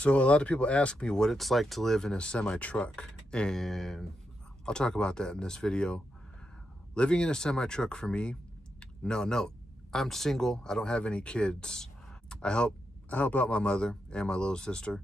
So a lot of people ask me what it's like to live in a semi truck and I'll talk about that in this video. Living in a semi truck for me, no, no, I'm single. I don't have any kids. I help I help out my mother and my little sister.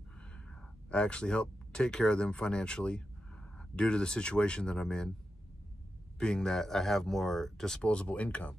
I actually help take care of them financially due to the situation that I'm in, being that I have more disposable income.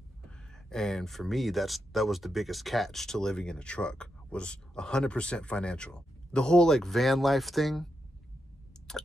And for me, that's that was the biggest catch to living in a truck was 100% financial. The whole like van life thing,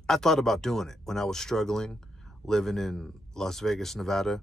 I thought about doing it when I was struggling living in Las Vegas, Nevada.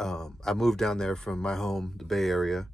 Um, I moved down there from my home, the Bay Area,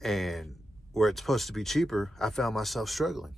and where it's supposed to be cheaper, I found myself struggling.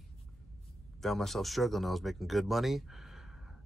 Found myself struggling. I was making good money,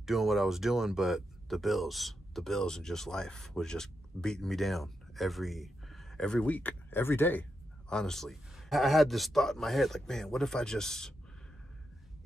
doing what I was doing, but the bills, the bills and just life was just beating me down every every week, every day, honestly. I had this thought in my head like, man, what if I just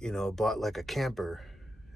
you know, bought like a camper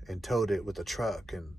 and towed it with a truck and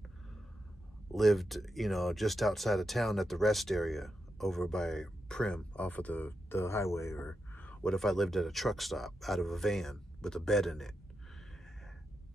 lived, you know, just outside of town at the rest area over by Primm off of the, the highway? Or what if I lived at a truck stop out of a van with a bed in it?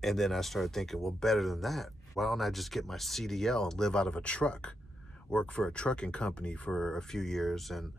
And then I started thinking, well, better than that, why don't I just get my CDL and live out of a truck? Work for a trucking company for a few years and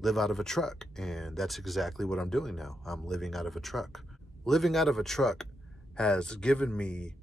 live out of a truck. And that's exactly what I'm doing now. I'm living out of a truck. Living out of a truck has given me,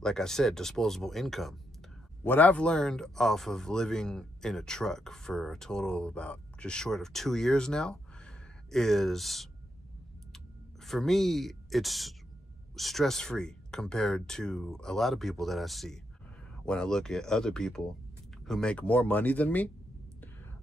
like I said, disposable income. What I've learned off of living in a truck for a total of about just short of two years now is for me, it's stress free compared to a lot of people that I see when I look at other people who make more money than me,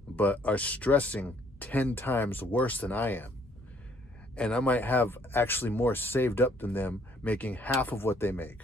but are stressing 10 times worse than I am. And I might have actually more saved up than them making half of what they make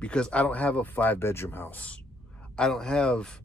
because I don't have a five bedroom house. I don't have,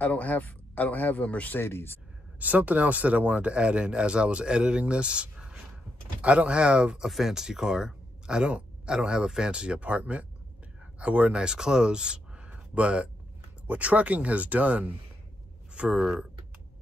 I don't have, I don't have a Mercedes. Something else that I wanted to add in as I was editing this, I don't have a fancy car. I don't, I don't have a fancy apartment. I wear nice clothes, but what trucking has done for,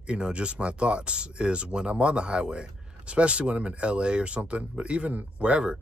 you know, just my thoughts is when I'm on the highway, especially when I'm in LA or something, but even wherever,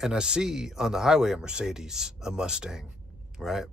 and I see on the highway a Mercedes, a Mustang, right?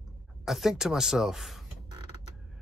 I think to myself,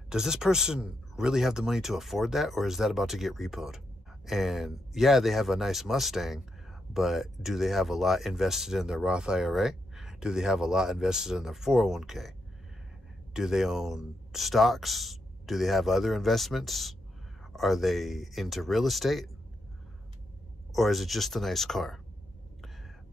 does this person really have the money to afford that, or is that about to get repoed? And yeah, they have a nice Mustang, but do they have a lot invested in their Roth IRA? Do they have a lot invested in their 401k? Do they own stocks? Do they have other investments? Are they into real estate? Or is it just a nice car?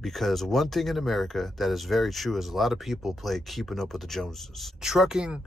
Because one thing in America that is very true is a lot of people play keeping up with the Joneses. Trucking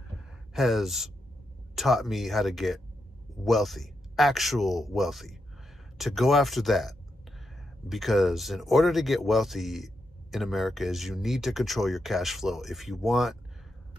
has taught me how to get wealthy, actual wealthy, to go after that. Because in order to get wealthy in America is you need to control your cash flow. If you want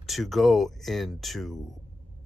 to go into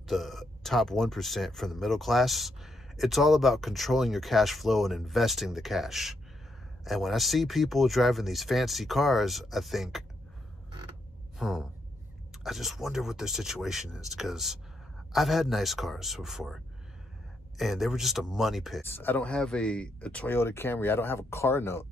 the top 1% from the middle class, it's all about controlling your cash flow and investing the cash. And when I see people driving these fancy cars, I think, hmm, I just wonder what their situation is because I've had nice cars before and they were just a money pit. I don't have a, a Toyota Camry. I don't have a car note.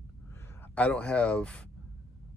I don't have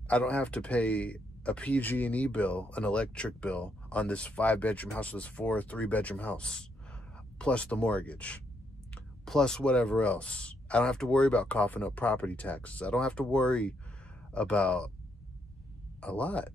I don't have to pay a PG&E bill, an electric bill on this five bedroom house, this four, three bedroom house, plus the mortgage, plus whatever else. I don't have to worry about coughing up property taxes. I don't have to worry about a lot.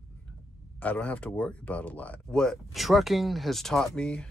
I don't have to worry about a lot. What trucking has taught me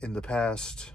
in the past,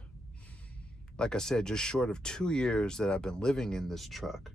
like I said, just short of two years that I've been living in this truck,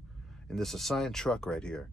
in this assigned truck right here,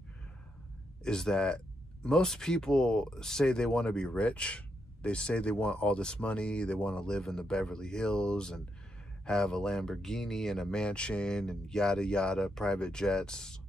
is that most people say they want to be rich. They say they want all this money. They want to live in the Beverly Hills and have a Lamborghini and a mansion and yada yada, private jets.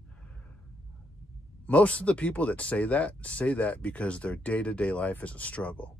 Most of the people that say that say that because their day to day life is a struggle.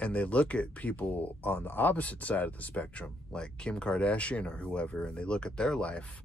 And they look at people on the opposite side of the spectrum, like Kim Kardashian or whoever, and they look at their life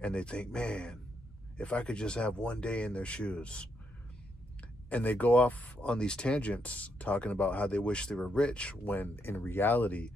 and they think, man, if I could just have one day in their shoes. And they go off on these tangents talking about how they wish they were rich when in reality,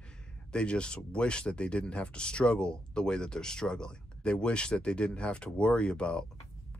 they just wish that they didn't have to struggle the way that they're struggling. They wish that they didn't have to worry about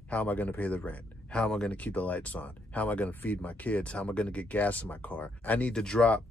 how am I going to pay the rent? How am I going to keep the lights on? How am I going to feed my kids? How am I going to get gas in my car? I need to drop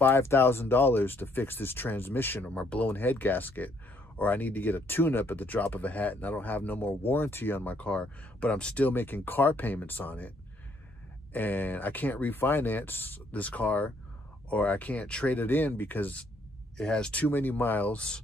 $5,000 to fix this transmission or my blown head gasket or I need to get a tune-up at the drop of a hat and I don't have no more warranty on my car, but I'm still making car payments on it. And I can't refinance this car or I can't trade it in because it has too many miles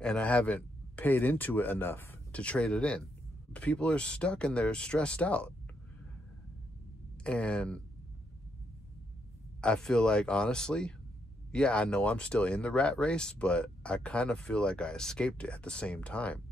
and I haven't paid into it enough to trade it in. People are stuck and they're stressed out. And I feel like, honestly, yeah, I know I'm still in the rat race, but I kind of feel like I escaped it at the same time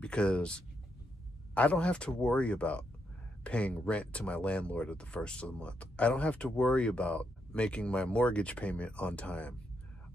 because I don't have to worry about paying rent to my landlord at the first of the month. I don't have to worry about making my mortgage payment on time.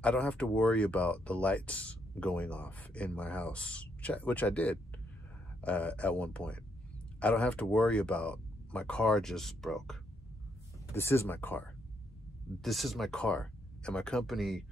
I don't have to worry about the lights going off in my house, which I, which I did uh, at one point. I don't have to worry about my car just broke. This is my car. This is my car and my company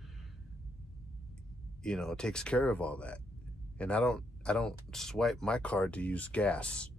you know takes care of all that and i don't i don't swipe my card to use gas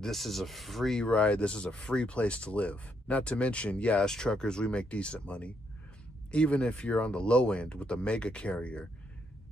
this is a free ride this is a free place to live not to mention yeah as truckers we make decent money even if you're on the low end with a mega carrier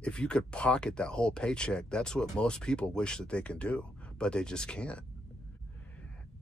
if you could pocket that whole paycheck that's what most people wish that they can do but they just can't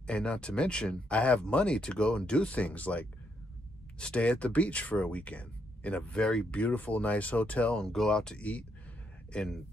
and not to mention i have money to go and do things like stay at the beach for a weekend in a very beautiful, nice hotel and go out to eat in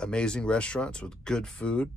amazing restaurants with good food.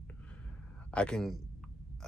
I can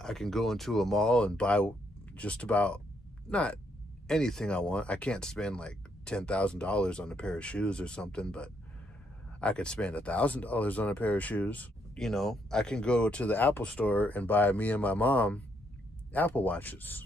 I can go into a mall and buy just about not anything I want. I can't spend like ten thousand dollars on a pair of shoes or something, but I could spend a thousand dollars on a pair of shoes. You know, I can go to the Apple store and buy me and my mom Apple watches.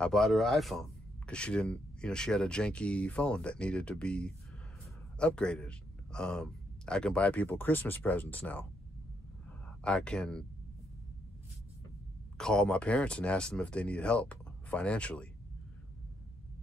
I bought her an iPhone because she didn't, you know, she had a janky phone that needed to be upgraded. Um, I can buy people Christmas presents now. I can call my parents and ask them if they need help financially.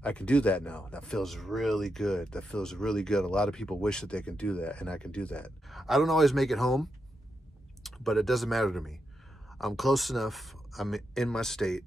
I can do that now. That feels really good. That feels really good. A lot of people wish that they can do that, and I can do that. I don't always make it home, but it doesn't matter to me. I'm close enough. I'm in my state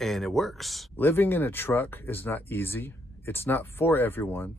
and it works. Living in a truck is not easy. It's not for everyone.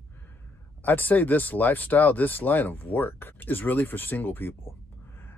I'd say this lifestyle, this line of work is really for single people.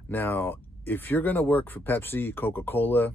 Now, if you're gonna work for Pepsi, Coca-Cola,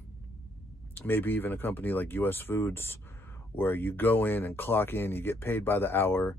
maybe even a company like US Foods, where you go in and clock in, you get paid by the hour,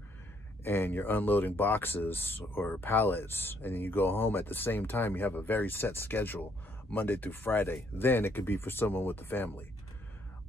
and you're unloading boxes or pallets, and you go home at the same time, you have a very set schedule, Monday through Friday, then it could be for someone with a family.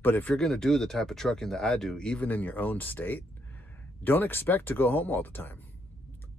But if you're going to do the type of trucking that I do, even in your own state, don't expect to go home all the time.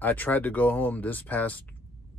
I tried to go home this past,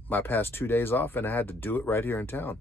my past two days off, and I had to do it right here in town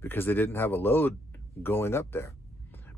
because they didn't have a load going up there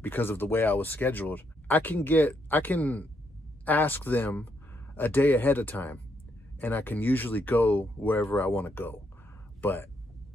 because of the way I was scheduled. I can get, I can ask them a day ahead of time and I can usually go wherever I want to go. But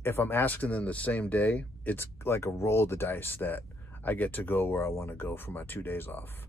if I'm asking them the same day, it's like a roll of the dice that I get to go where I want to go for my two days off.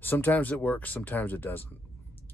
Sometimes it works, sometimes it doesn't.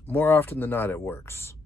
More often than not, it works.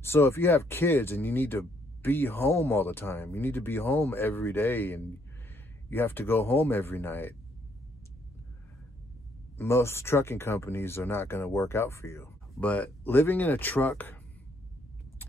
So if you have kids and you need to be home all the time, you need to be home every day and you have to go home every night, most trucking companies are not going to work out for you. But living in a truck,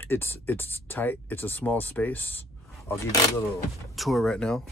it's it's tight. It's a small space. I'll give you a little tour right now.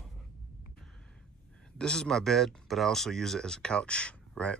This is my bed, but I also use it as a couch, right?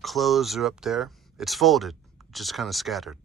Clothes are up there. It's folded, just kind of scattered,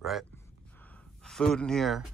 right? Food in here.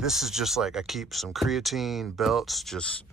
This is just like I keep some creatine, belts, just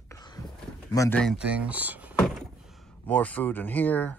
mundane things. More food in here.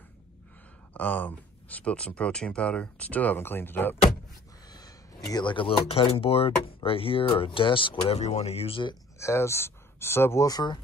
Um, spilt some protein powder. Still haven't cleaned it up. You get like a little cutting board right here or a desk, whatever you want to use it as. Subwoofer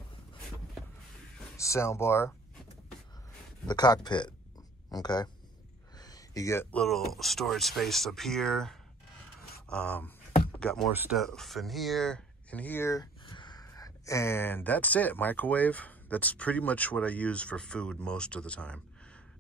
soundbar, the cockpit, okay? You get little storage space up here. Um, got more stuff in here, in here. And that's it, microwave. That's pretty much what I use for food most of the time.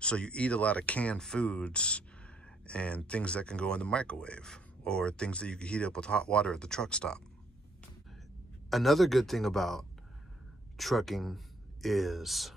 So you eat a lot of canned foods and things that can go in the microwave or things that you can heat up with hot water at the truck stop. Another good thing about trucking is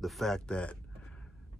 the fact that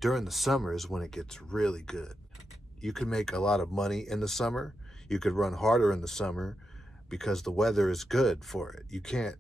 during the summer is when it gets really good. You can make a lot of money in the summer. You could run harder in the summer because the weather is good for it. You can't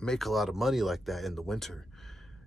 make a lot of money like that in the winter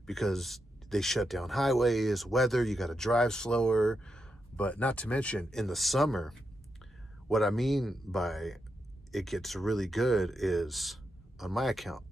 because they shut down highways, weather, you got to drive slower. But not to mention in the summer, what I mean by it gets really good is on my account,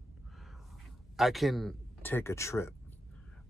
I can take a trip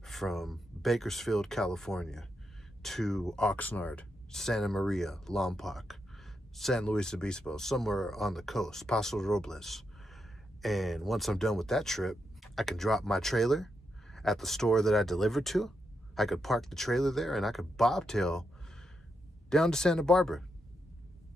from Bakersfield, California to Oxnard, Santa Maria, Lompoc, San Luis Obispo, somewhere on the coast, Paso Robles. And once I'm done with that trip, I can drop my trailer at the store that I delivered to. I could park the trailer there and I could bobtail down to Santa Barbara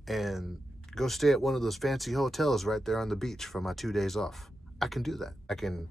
and go stay at one of those fancy hotels right there on the beach for my two days off. I can do that. I can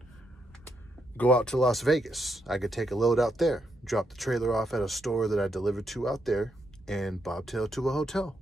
go out to Las Vegas. I could take a load out there, drop the trailer off at a store that I delivered to out there, and bobtail to a hotel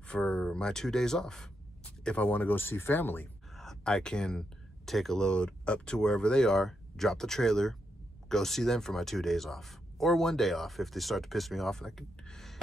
for my two days off. If I want to go see family, I can take a load up to wherever they are, drop the trailer, go see them for my two days off. Or one day off if they start to piss me off and I can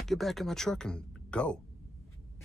get back in my truck and go.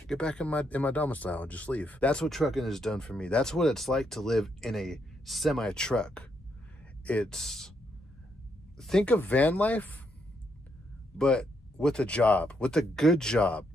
Get back in my in my domicile and just leave. That's what trucking has done for me. That's what it's like to live in a semi truck it's think of van life, but with a job, with a good job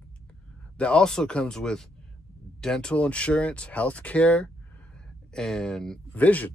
that also comes with dental insurance, health care, and vision.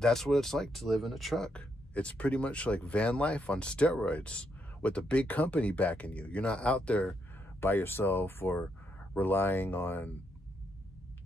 That's what it's like to live in a truck. It's pretty much like van life on steroids with a big company backing you. You're not out there by yourself or relying on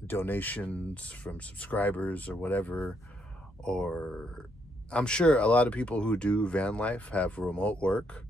donations from subscribers or whatever or I'm sure a lot of people who do van life have remote work,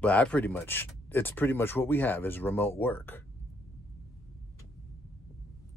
but I pretty much, it's pretty much what we have is remote work.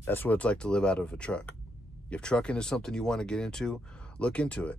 That's what it's like to live out of a truck. If trucking is something you want to get into, look into it.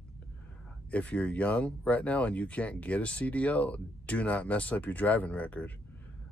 If you're young right now and you can't get a CDL, do not mess up your driving record.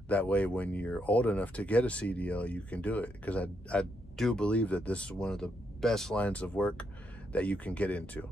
That way, when you're old enough to get a CDL, you can do it. Because I, I do believe that this is one of the best lines of work that you can get into.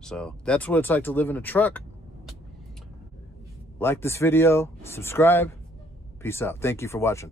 So that's what it's like to live in a truck. Like this video, subscribe. Peace out. Thank you for watching.